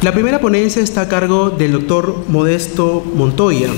La primera ponencia está a cargo del doctor Modesto Montoya.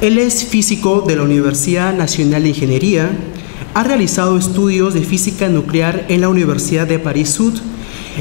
Él es físico de la Universidad Nacional de Ingeniería, ha realizado estudios de física nuclear en la Universidad de París-Sud,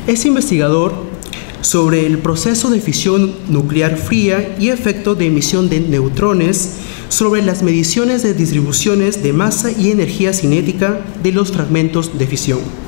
es investigador sobre el proceso de fisión nuclear fría y efecto de emisión de neutrones sobre las mediciones de distribuciones de masa y energía cinética de los fragmentos de fisión.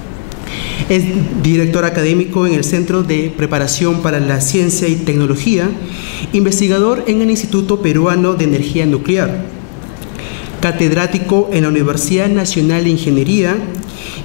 Es director académico en el Centro de Preparación para la Ciencia y Tecnología, investigador en el Instituto Peruano de Energía Nuclear, catedrático en la Universidad Nacional de Ingeniería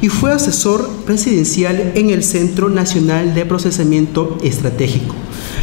y fue asesor presidencial en el Centro Nacional de Procesamiento Estratégico.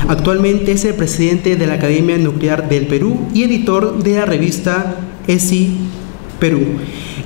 Actualmente es el presidente de la Academia Nuclear del Perú y editor de la revista ESI Perú.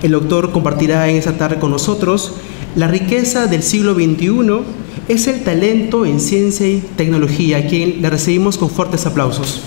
El doctor compartirá en esta tarde con nosotros la riqueza del siglo XXI es el talento en ciencia y tecnología, a quien le recibimos con fuertes aplausos.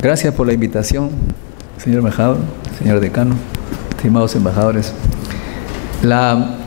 Gracias por la invitación, señor embajador, señor decano, estimados embajadores. La,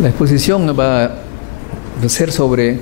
la exposición va a ser sobre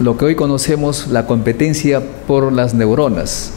lo que hoy conocemos la competencia por las neuronas.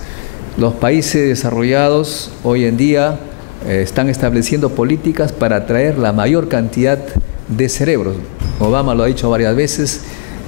Los países desarrollados hoy en día eh, están estableciendo políticas para atraer la mayor cantidad de cerebros. Obama lo ha dicho varias veces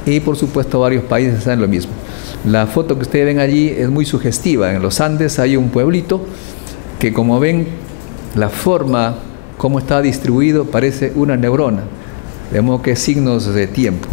y por supuesto varios países están en lo mismo. La foto que ustedes ven allí es muy sugestiva. En los Andes hay un pueblito que como ven la forma como está distribuido parece una neurona, de modo que signos de tiempo.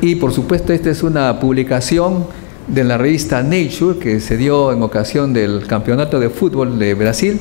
Y por supuesto esta es una publicación de la revista Nature que se dio en ocasión del Campeonato de Fútbol de Brasil,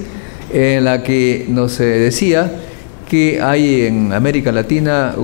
en la que nos eh, decía que hay en América Latina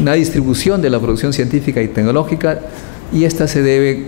una distribución de la producción científica y tecnológica y esta se debe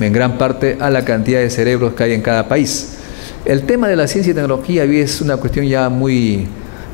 en gran parte a la cantidad de cerebros que hay en cada país. El tema de la ciencia y tecnología es una cuestión ya muy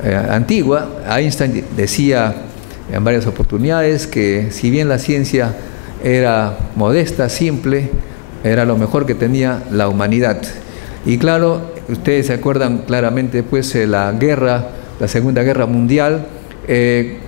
eh, antigua. Einstein decía en varias oportunidades que si bien la ciencia era modesta, simple, era lo mejor que tenía la humanidad. Y claro, ustedes se acuerdan claramente pues de la guerra, la Segunda Guerra Mundial, eh,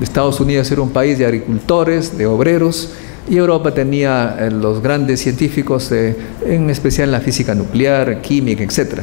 Estados Unidos era un país de agricultores, de obreros, y Europa tenía eh, los grandes científicos, en especial en la física nuclear, química, etc.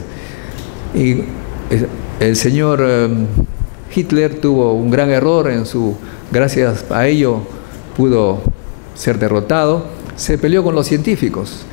Y el señor Hitler tuvo un gran error en su, gracias a ello pudo ser derrotado, se peleó con los científicos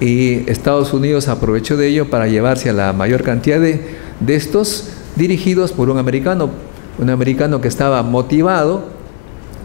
y Estados Unidos aprovechó de ello para llevarse a la mayor cantidad de, de estos dirigidos por un americano, un americano que estaba motivado.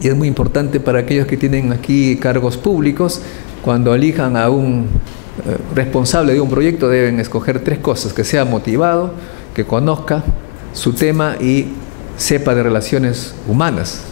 Y es muy importante para aquellos que tienen aquí cargos públicos, cuando elijan a un eh, responsable de un proyecto deben escoger tres cosas, que sea motivado, que conozca su tema y sepa de relaciones humanas.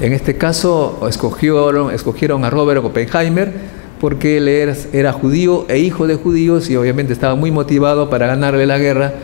En este caso escogieron, a Robert Oppenheimer porque él era, judío e hijo de judíos y obviamente estaba muy motivado para ganarle la guerra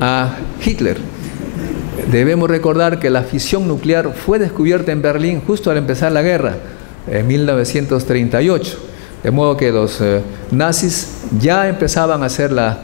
a Hitler. Debemos recordar que la fisión nuclear fue descubierta en Berlín justo al empezar la guerra, en 1938. De modo que los eh, nazis ya empezaban a hacer la,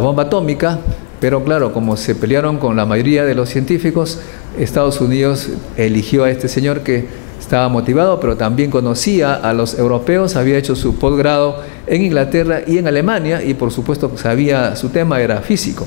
bomba atómica, pero claro, como se pelearon con la mayoría de los científicos, Estados Unidos eligió a este señor que estaba motivado, pero también conocía a los europeos, había hecho su posgrado en Inglaterra y en Alemania, y por supuesto sabía, su tema era físico.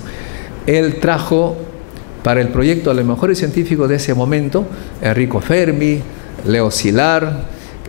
Él trajo para el proyecto a los mejores científicos de ese momento, Enrico Fermi, Leo Szilard,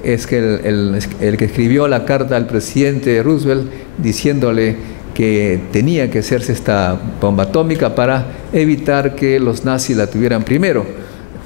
es que el, que escribió la carta al presidente Roosevelt diciéndole que tenía que hacerse esta bomba atómica para evitar que los nazis la tuvieran primero.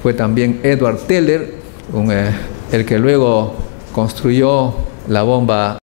Fue también Edward Teller, eh, el que luego construyó la bomba,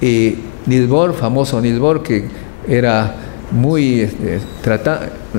y Niels Bohr, famoso Niels Bohr, que era muy... Este,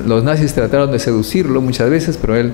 los nazis trataron de seducirlo muchas veces, pero él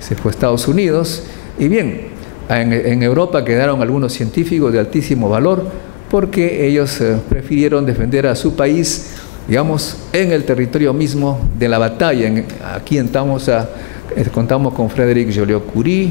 se fue a Estados Unidos. Y bien, en, Europa quedaron algunos científicos de altísimo valor porque ellos eh, prefirieron defender a su país, digamos, en el territorio mismo de la batalla. aquí estamos a, eh, contamos con Frédéric Joliot-Curie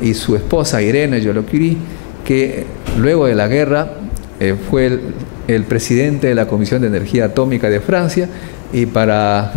y su esposa Irene Joliot-Curie, que luego de la guerra eh, fue el, presidente de la Comisión de Energía Atómica de Francia y para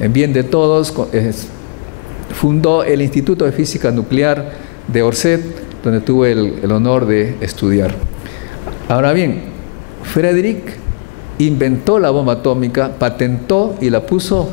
en bien de todos fundó el Instituto de Física Nuclear de Orsay, donde tuve el honor de estudiar. Ahora bien, Frederick inventó la bomba atómica, patentó y la puso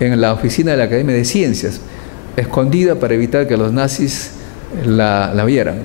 en la oficina de la Academia de Ciencias, escondida para evitar que los nazis la, la vieran.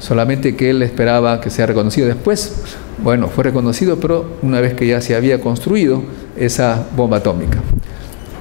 Solamente que él esperaba que sea reconocido después. Bueno, fue reconocido, pero una vez que ya se había construido esa bomba atómica.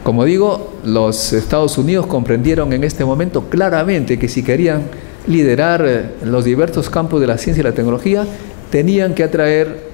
Como digo, los Estados Unidos comprendieron en este momento claramente que si querían liderar eh, los diversos campos de la ciencia y la tecnología, tenían que atraer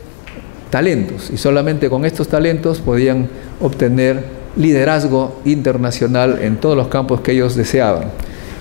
talentos y solamente con estos talentos podían obtener liderazgo internacional en todos los campos que ellos deseaban.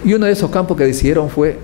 Y uno de esos campos que decidieron fue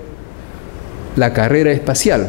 la carrera espacial.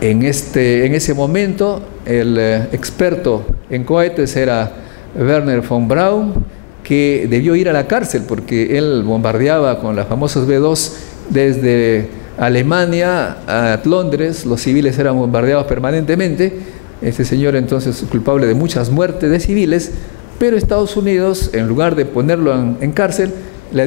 En, este, en ese momento el eh, experto en cohetes era Werner von Braun, que debió ir a la cárcel porque él bombardeaba con las famosas B-2 desde Alemania Londres, los civiles eran bombardeados permanentemente, este señor entonces es culpable de muchas muertes de civiles, pero Estados Unidos, en lugar de ponerlo en, en cárcel, le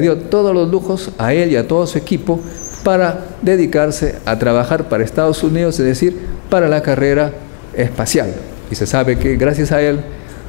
dio todos los lujos a él y a todo su equipo para dedicarse a trabajar para Estados Unidos, es decir, para la carrera espacial. Y se sabe que gracias a él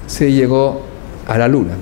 se llegó a la Luna.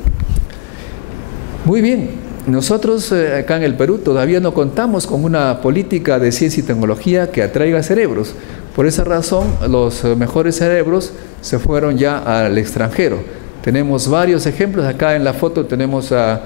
Muy bien, nosotros eh, acá en el Perú todavía no contamos con una política de ciencia y tecnología que atraiga cerebros. Por esa razón, los eh, mejores cerebros se fueron ya al extranjero. Tenemos varios ejemplos. Acá en la foto tenemos a,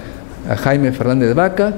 Jaime Fernández Vaca,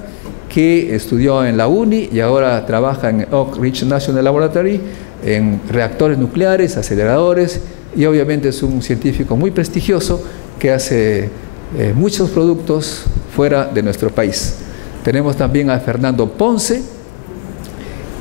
que estudió en la UNI y ahora trabaja en Oak Ridge National Laboratory en reactores nucleares, aceleradores y obviamente es un científico muy prestigioso que hace eh, muchos productos fuera de nuestro país. Tenemos también a Fernando Ponce,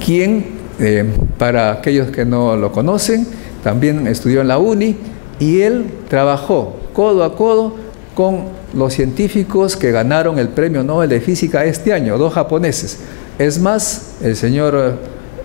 quien, eh, para aquellos que no lo conocen, también estudió en la UNI y él trabajó codo a codo con los científicos que ganaron el Premio Nobel de Física este año, dos japoneses. Es más, el señor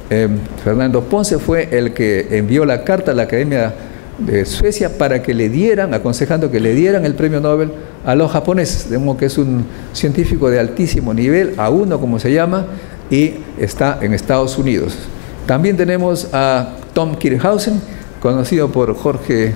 eh, Fernando Ponce fue el que envió la carta a la Academia de Suecia para que le dieran, aconsejando que le dieran el premio Nobel a los japoneses, de modo que es un científico de altísimo nivel, a uno como se llama, y está en Estados Unidos. También tenemos a Tom Kirchhausen, conocido por Jorge, eh,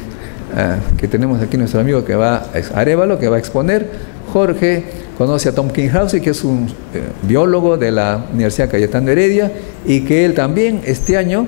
que tenemos aquí nuestro amigo que va a Arevalo, que va a exponer. Jorge conoce a Tom Kirchhausen, que es un eh, biólogo de la Universidad Cayetano Heredia, y que él también este año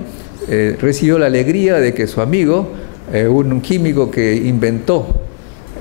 eh, recibió la alegría de que su amigo, eh, un químico que inventó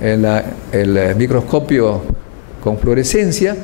el, eh, microscopio con fluorescencia,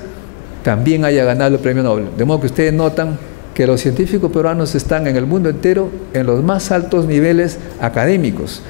también haya ganado el premio Nobel. De modo que ustedes notan que los científicos peruanos están en el mundo entero en los más altos niveles académicos,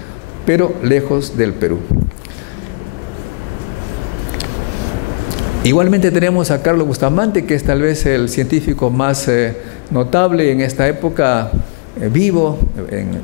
pero lejos del Perú. Igualmente tenemos a Carlos Bustamante, que es tal vez el científico más eh, notable en esta época vivo, en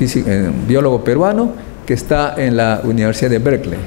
un biólogo peruano que está en la Universidad de Berkeley.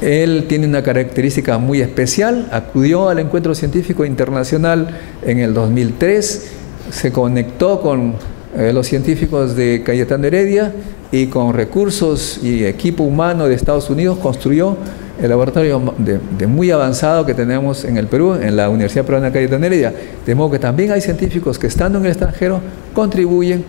Él tiene una característica muy especial, acudió al encuentro científico internacional en el 2003, se conectó con eh, los científicos de Cayetano Heredia y con recursos y equipo humano de Estados Unidos construyó el laboratorio de, de, muy avanzado que tenemos en el Perú, en la Universidad Peruana Cayetano Heredia. De modo que también hay científicos que estando en el extranjero contribuyen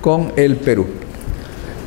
con el Perú.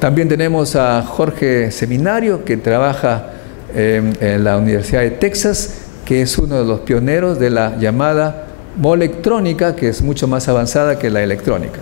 También tenemos a Jorge Seminario, que trabaja eh, en la Universidad de Texas, que es uno de los pioneros de la llamada molectrónica, que es mucho más avanzada que la electrónica.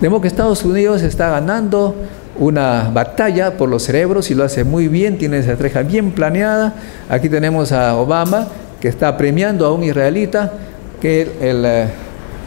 Vemos que Estados Unidos está ganando una batalla por los cerebros y lo hace muy bien, tiene esa estrategia bien planeada. Aquí tenemos a Obama, que está premiando a un israelita, que el, el,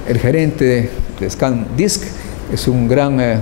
el gerente de ScanDisk es un gran... Eh,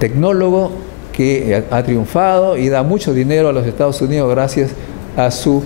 tecnólogo que ha triunfado y da mucho dinero a los Estados Unidos gracias a su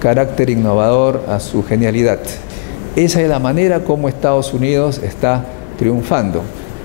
carácter innovador, a su genialidad. Esa es la manera como Estados Unidos está triunfando,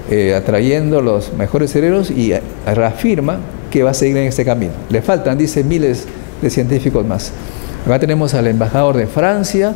eh, atrayendo los mejores cerebros y reafirma que va a seguir en este camino. Le faltan, dice, miles de científicos más. Acá tenemos al embajador de Francia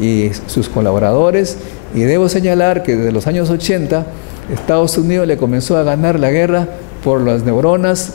y sus colaboradores y debo señalar que desde los años 80 Estados Unidos le comenzó a ganar la guerra por las neuronas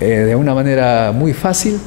eh, de una manera muy fácil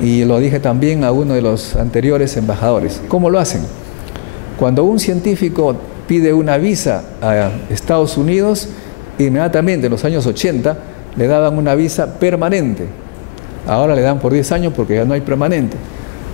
y lo dije también a uno de los anteriores embajadores. ¿Cómo lo hacen? Cuando un científico pide una visa a Estados Unidos, inmediatamente en los años 80 le daban una visa permanente. Ahora le dan por 10 años porque ya no hay permanente.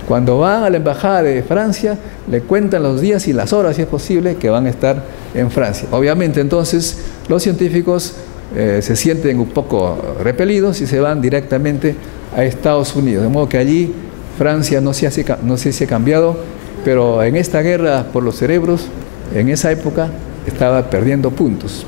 Cuando van a la embajada de Francia, le cuentan los días y las horas, si es posible, que van a estar en Francia. Obviamente, entonces, los científicos eh, se sienten un poco repelidos y se van directamente a Estados Unidos. De modo que allí Francia no se, no sé si ha cambiado, pero en esta guerra por los cerebros, en esa época, estaba perdiendo puntos.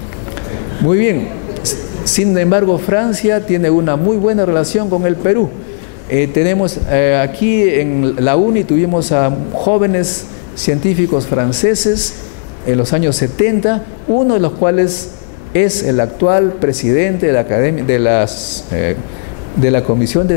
Muy bien, sin embargo, Francia tiene una muy buena relación con el Perú. Eh, tenemos eh, aquí en la UNI tuvimos a jóvenes científicos franceses en los años 70, uno de los cuales es el actual presidente de la, de eh, de la Comisión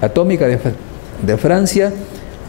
Atómica de, Francia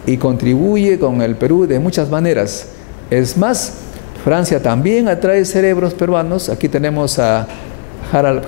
y contribuye con el Perú de muchas maneras. Es más, Francia también atrae cerebros peruanos. Aquí tenemos a Harald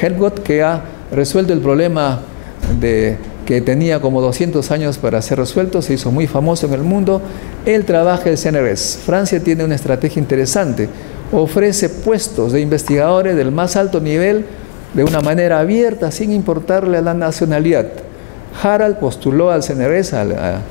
Helgot que ha resuelto el problema de, que tenía como 200 años para ser resuelto, se hizo muy famoso en el mundo. Él trabaja el CNRS. Francia tiene una estrategia interesante. Ofrece puestos de investigadores del más alto nivel de una manera abierta, sin importarle a la nacionalidad. Harald postuló al CNRS, a la,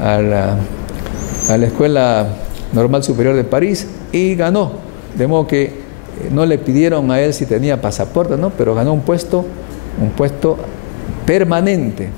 a la Escuela Normal Superior de París, y ganó. De modo que eh, no le pidieron a él si tenía pasaporte, ¿no? pero ganó un puesto, un puesto permanente.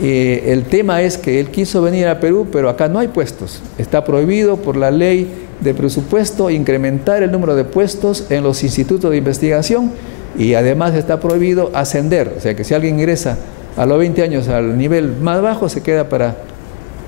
Eh, el tema es que él quiso venir a Perú, pero acá no hay puestos. Está prohibido por la ley de presupuesto incrementar el número de puestos en los institutos de investigación y además está prohibido ascender. O sea que si alguien ingresa a los 20 años al nivel más bajo, se queda para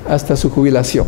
hasta su jubilación.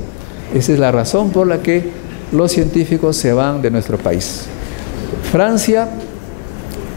Esa es la razón por la que los científicos se van de nuestro país. Francia,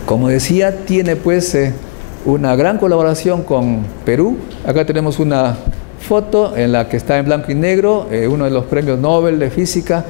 como decía, tiene pues... Eh, una gran colaboración con Perú. Acá tenemos una foto en la que está en blanco y negro eh, uno de los premios Nobel de Física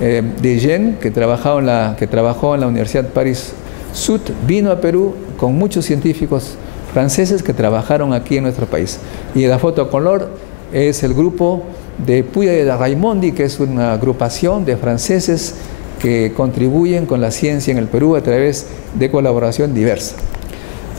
eh, de Jean, que, trabajó en la, la Universidad Paris Sud, vino a Perú con muchos científicos franceses que trabajaron aquí en nuestro país. Y la foto a color es el grupo de Puya de Raimondi, que es una agrupación de franceses que contribuyen con la ciencia en el Perú a través de colaboración diversa.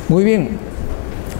Muy bien,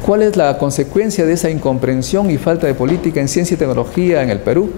¿cuál es la consecuencia de esa incomprensión y falta de política en ciencia y tecnología en el Perú?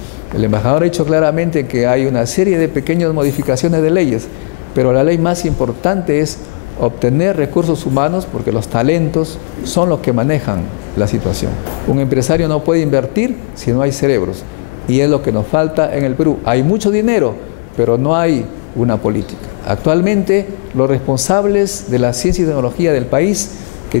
El embajador ha dicho claramente que hay una serie de pequeñas modificaciones de leyes, pero la ley más importante es obtener recursos humanos porque los talentos son los que manejan la situación. Un empresario no puede invertir si no hay cerebros y es lo que nos falta en el Perú. Hay mucho dinero, pero no hay una política. Actualmente los responsables de la ciencia y tecnología del país que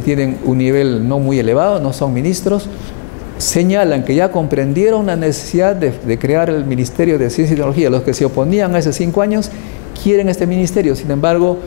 tienen un nivel no muy elevado, no son ministros, señalan que ya comprendieron la necesidad de, crear el Ministerio de Ciencia y Tecnología. Los que se oponían hace cinco años quieren este ministerio, sin embargo,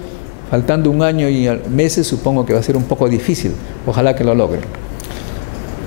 faltando un año y meses, supongo que va a ser un poco difícil. Ojalá que lo logren.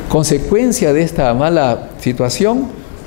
Consecuencia de esta mala situación,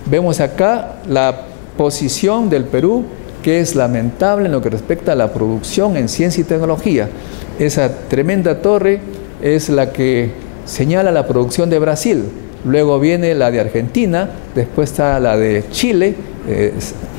vemos acá la posición del Perú, que es lamentable en lo que respecta a la producción en ciencia y tecnología. Esa tremenda torre es la que señala la producción de Brasil. Luego viene la de Argentina, después está la de Chile, eh,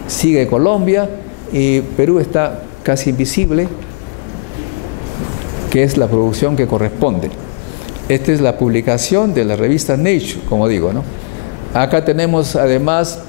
sigue Colombia y Perú está casi invisible, que es la producción que corresponde. Esta es la publicación de la revista Nature, como digo. ¿no? Acá tenemos además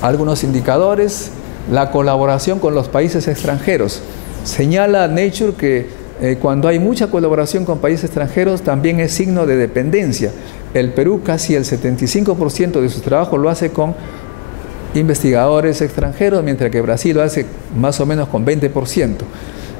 algunos indicadores, la colaboración con los países extranjeros. Señala Nature que eh, cuando hay mucha colaboración con países extranjeros también es signo de dependencia. El Perú casi el 75% de su trabajo lo hace con investigadores extranjeros, mientras que Brasil lo hace más o menos con 20%.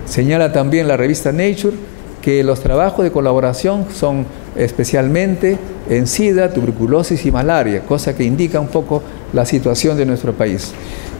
Señala también la revista Nature que los trabajos de colaboración son especialmente en SIDA, tuberculosis y malaria, cosa que indica un poco la situación de nuestro país.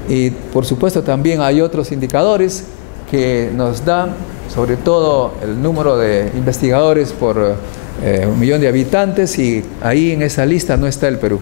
Y por supuesto también hay otros indicadores que nos dan sobre todo el número de investigadores por eh, un millón de habitantes y ahí en esa lista no está el Perú.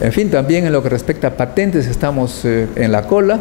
En fin, también en lo que respecta a patentes estamos eh, en la cola.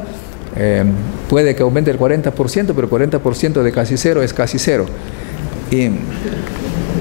Eh, puede que aumente el 40%, pero el 40% de casi cero es casi cero. Y,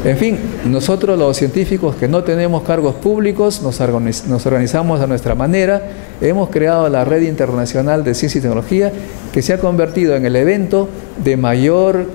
en fin, nosotros los científicos que no tenemos cargos públicos nos, organizamos a nuestra manera. Hemos creado la Red Internacional de Ciencia y Tecnología que se ha convertido en el evento de mayor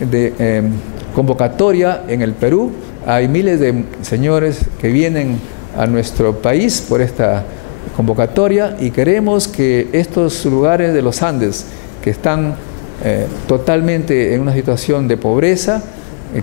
em, convocatoria en el Perú. Hay miles de señores que vienen a nuestro país por esta convocatoria y queremos que estos lugares de los Andes que están eh, totalmente en una situación de pobreza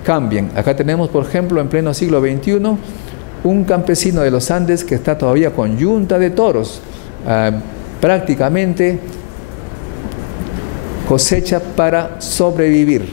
cambien. Acá tenemos, por ejemplo, en pleno siglo XXI, un campesino de los Andes que está todavía con yunta de toros, ah, prácticamente cosecha para sobrevivir.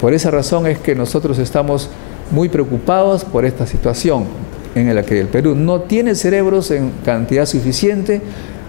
Por esa razón es que nosotros estamos muy preocupados por esta situación en la que el Perú no tiene cerebros en cantidad suficiente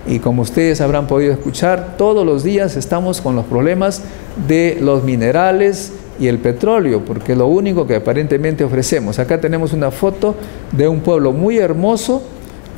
y como ustedes habrán podido escuchar, todos los días estamos con los problemas de los minerales y el petróleo, porque es lo único que aparentemente ofrecemos. Acá tenemos una foto de un pueblo muy hermoso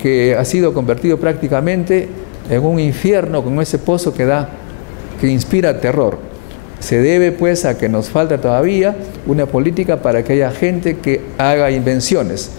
que ha sido convertido prácticamente en un infierno con ese pozo que da que inspira terror. Se debe pues a que nos falta todavía una política para que haya gente que haga invenciones.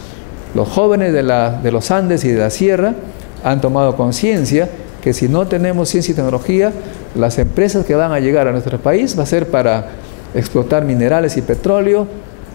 Los jóvenes de, de los Andes y de la Sierra han tomado conciencia que si no tenemos ciencia y tecnología, las empresas que van a llegar a nuestro país va a ser para explotar minerales y petróleo,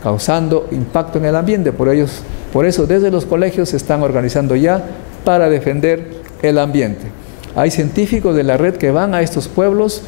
causando impacto en el ambiente. Por, ellos, por eso desde los colegios se están organizando ya para defender el ambiente. Hay científicos de la red que van a estos pueblos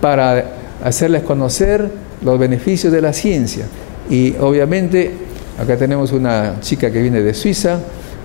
para hacerles conocer los beneficios de la ciencia. Y obviamente acá tenemos una chica que viene de Suiza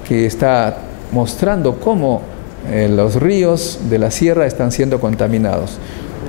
que está mostrando cómo eh, los ríos de la sierra están siendo contaminados.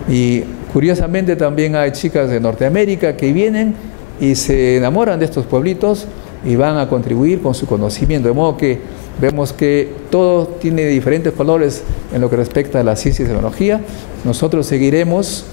Y curiosamente también hay chicas de Norteamérica que vienen y se enamoran de estos pueblitos y van a contribuir con su conocimiento. De modo que vemos que todo tiene diferentes colores en lo que respecta a la ciencia y tecnología. Nosotros seguiremos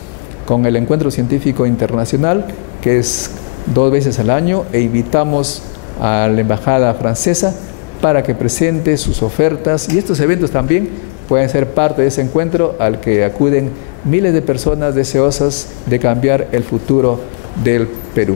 con el Encuentro Científico Internacional, que es dos veces al año, e invitamos a la Embajada Francesa para que presente sus ofertas y estos eventos también pueden ser parte de ese encuentro al que acuden miles de personas deseosas de cambiar el futuro del Perú.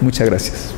Muchas gracias.